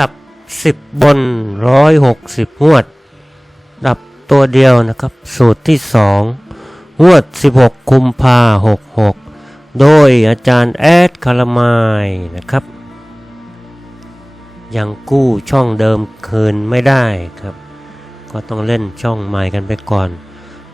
ดับ 10 บน 160 งวด ดับตัวเดียวนะครับ สูตรที่ 2 งวด 16 กุมภา66 โดยอาจารย์แอดคารามายนะครับ ยังกู้ช่องเดิมคืนไม่ได้ครับ ก็ต้องเล่นช่องใหม่กันไปก่อน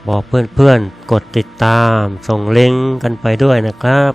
บอกเพื่อนๆ กดติดตามส่งลิงก์กันไปด้วยนะครับ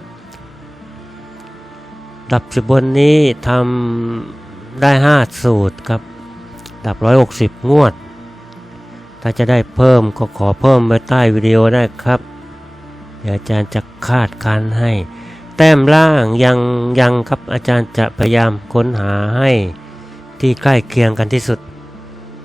ดับสิบบนนี้ทำ ได้5สูตรครับ ดับ160งวด ถ้าจะได้เพิ่มก็ขอเพิ่มไว้ใต้วิดีโอได้ครับเดี๋ยวอาจารย์จะคาดคันให้ แต้มล่างยังยังครับอาจารย์จะพยายามค้นหาให้ที่ใกล้เคียงกันที่สุด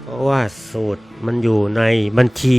เพราะว่าสูตรมันอยู่ในบัญชี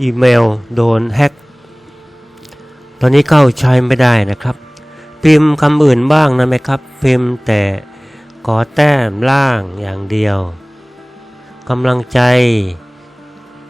อีเมลโดนแฮ็ก ตอนนี้เข้าใช้ไม่ได้นะครับ พิมพ์คำอื่นบ้างนะไหมครับ พิมพ์แต่ ขอแต้มล่างอย่างเดียวกำลังใจ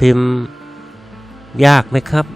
พิมพ์ยากไหมครับ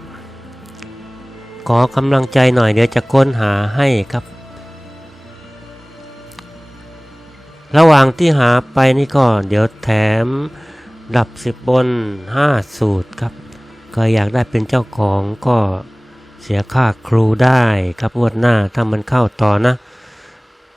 ขอกำลังใจหน่อยเดี๋ยวจะค้นหาให้ครับ ระหว่างที่หาไปนี่ก็เดี๋ยวแถมดับสิบบนห้าสูตรครับ ก็อยากได้เป็นเจ้าของก็เสียค่าครูได้ครับงวดหน้าถ้ามันเข้าต่อนะ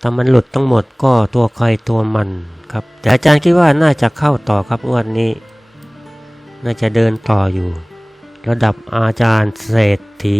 ถ้ามันหลุดทั้งหมดก็ตัวใครตัวมันครับ แต่อาจารย์คิดว่าน่าจะเข้าต่อครับงวดนี้ น่าจะเดินต่ออยู่ ระดับอาจารย์เศรษฐี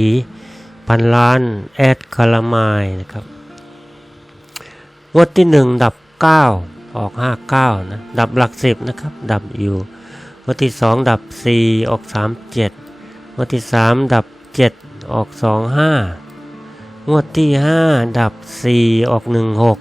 พันล้านแอดคารามายนะครับงวดที่หนึ่งดับเก้าออกห้าเก้านะดับหลักสิบนะครับ ดับอยู่งวดที่สองดับสี่ออกสามเจ็ดงวดที่สามดับเจ็ดออกสองห้า งวดที่ห้าดับสี่ออกหนึ่งหก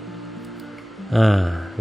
อ่า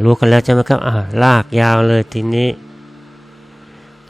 รู้กันแล้วใช่ไหมครับอ่าลากยาวเลยทีนี้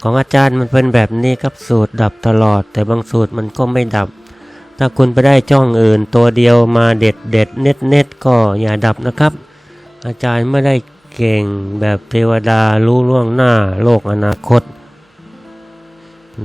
ของอาจารย์มันเป็นแบบนี้ครับสูตรดับตลอด แต่บางสูตรมันก็ไม่ดับ ถ้าคุณไปได้จ้องอื่นตัวเดียวมาเด็ดเด็ดเน็ตเน็ตก็อย่าดับนะครับ อาจารย์ไม่ได้เก่งแบบเทวดารู้ล่วงหน้าโลกอนาคต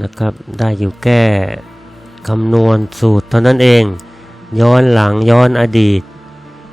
นะครับ ได้อยู่แก้คำนวณสูตรเท่านั้นเอง ย้อนหลังย้อนอดีต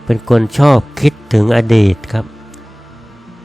เป็นคนชอบคิดถึงอดีตครับ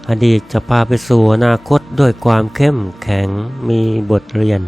อดีตจะพาไปสู่อนาคตด้วยความเข้มแข็งมีบทเรียน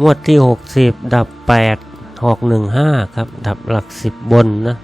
งวดที่ 60 ดับ 8 6 1 5 ครับ ดับหลัก 10 บนนะ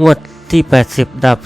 งวดที่ 80 ดับ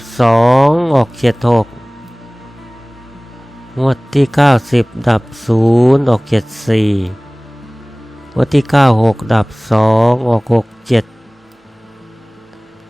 2 ออกเฉียด6งวดที่ 90 ดับ 0 ออก 74 วดที่ 96 ดับ 2 ออก 6 7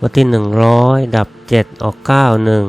วันที่หนึ่งร้อยดับเจ็ดออกเก้าหนึ่ง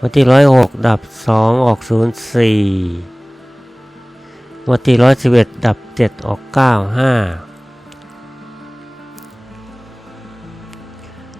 วันที่ร้อยหกดับสองออกศูนย์สี่วันที่ร้อยสิบเอ็ดดับเจ็ดออกเก้าห้า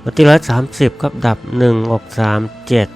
วันที่ร้อยสามสิบครับ ดับหนึ่งออกสามเจ็ด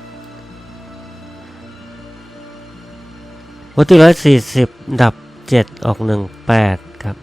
วันที่ร้อยสี่สิบดับ เจ็ดออกหนึ่งแปดครับ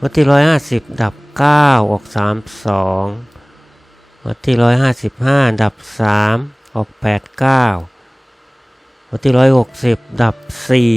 วันที่ร้อยห้าสิบดับเก้าออกสามสองวันที่ร้อยห้าสิบห้าดับสามออกแปดเก้าวันที่ร้อยหกสิบดับสี่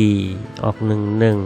ออกหนึ่งหนึ่ง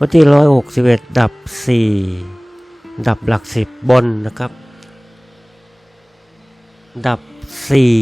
วันที่ร้อยหกสิบเอ็ดดับสี่ดับหลักสิบบนนะครับ ดับสี่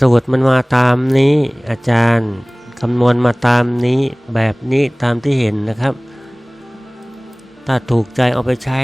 สูตรมันมาตามนี้อาจารย์ คำนวณมาตามนี้แบบนี้ตามที่เห็นนะครับ ถ้าถูกใจเอาไปใช้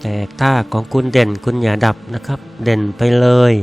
แต่ถ้าของคุณเด่นคุณอย่าดับนะครับ เด่นไปเลย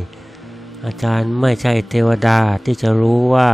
อาจารย์ไม่ใช่เทวดาที่จะรู้ว่า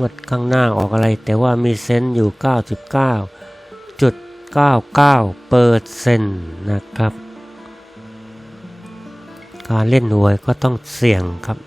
วัดข้างหน้าออกอะไร แต่ว่ามีเซนต์อยู่ 99.99เปอร์เซ็นต์นะครับ การเล่นหวยก็ต้องเสี่ยงครับ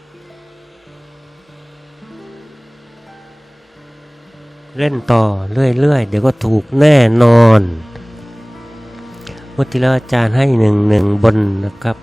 เล่นต่อเรื่อยๆ เดี๋ยวก็ถูกแน่นอนวัติแล้วอาจารย์ให้หนึ่งหนึ่งบนนะครับ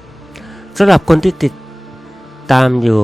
สำหรับคนที่ติดตามอยู่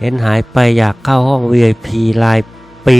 เห็นหายไปอยากเข้าห้อง VIP รายปี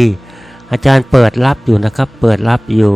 อาจารย์เปิดรับอยู่นะครับ เปิดรับอยู่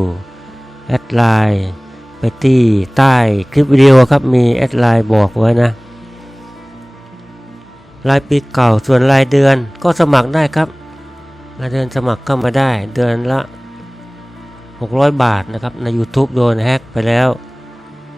แอดไลน์ไปที่ใต้คลิปวิดีโอครับมีแอดไลน์บอกไว้นะรายปีเก่าส่วนรายเดือนก็สมัครได้ครับ รายเดือนสมัครเข้ามาได้ เดือนละ 600 บาทนะครับใน YouTube โดนแฮกไปแล้ว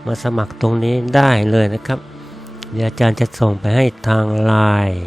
มาสมัครตรงนี้ได้เลยนะครับ เดี๋ยวอาจารย์จะส่งไปให้ทางไลน์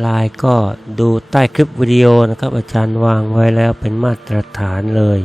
ไลน์ก็ดูใต้คลิปวิดีโอนะครับ อาจารย์วางไว้แล้วเป็นมาตรฐานเลย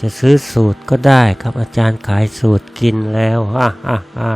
จะซื้อสูตรก็ได้ครับอาจารย์ขายสูตรกินแล้วฮ่าฮ่าฮ่า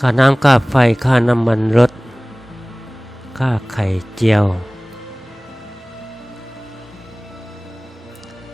ค่าน้ำค่าไฟค่าน้ำมันรถ ค่าไข่เจียว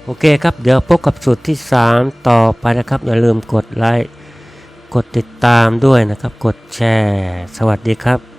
โอเคครับ เดี๋ยวพบกับสูตรที่ 3 ต่อไปนะครับ อย่าลืมกดไลค์ กดติดตามด้วยนะครับ กดแชร์ สวัสดีครับ